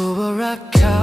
พูบรักเขา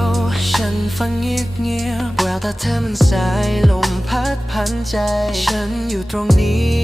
ฉันฟังเงียบเงียบแววตาเธอมันสายลมพัดพันใจ ฉันอยู่ตรงนี้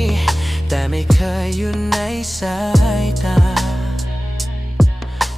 แต่ไม่เคยอยู่ในสายตา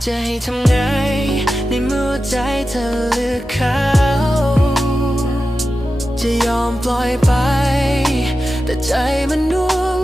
จะให้ทำไง ในเมื่อใจเธอเลือกเขา จะยอมปล่อยไป แต่ใจมันน่วง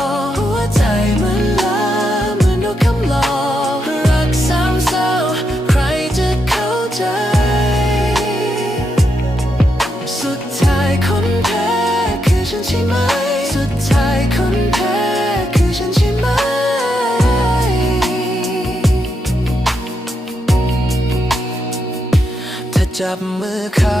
จับมือเขา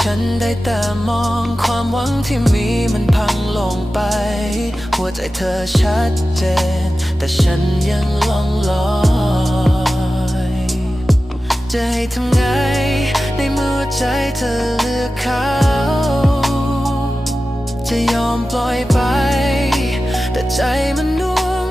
ฉันได้แต่มองความหวังที่มีมันพังลงไป หัวใจเธอชัดเจน แต่ฉันยังล่องลอยจะให้ทำไง ในเมื่อใจเธอเลือกเขา จะยอมปล่อยไป แต่ใจมันน่วง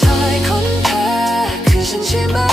สายคนแพ้คือฉันใช่ไหม